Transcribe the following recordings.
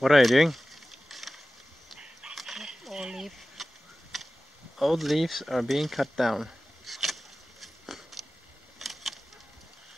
What are you doing? Olive. Old leaves are being cut down.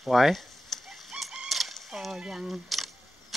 Why? For young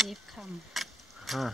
leaf come. Huh.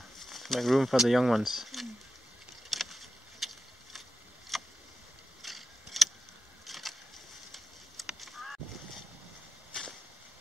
To make room for the young ones.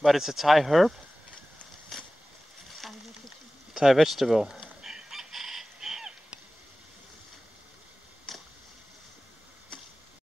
But it's a Thai herb? Thai vegetable.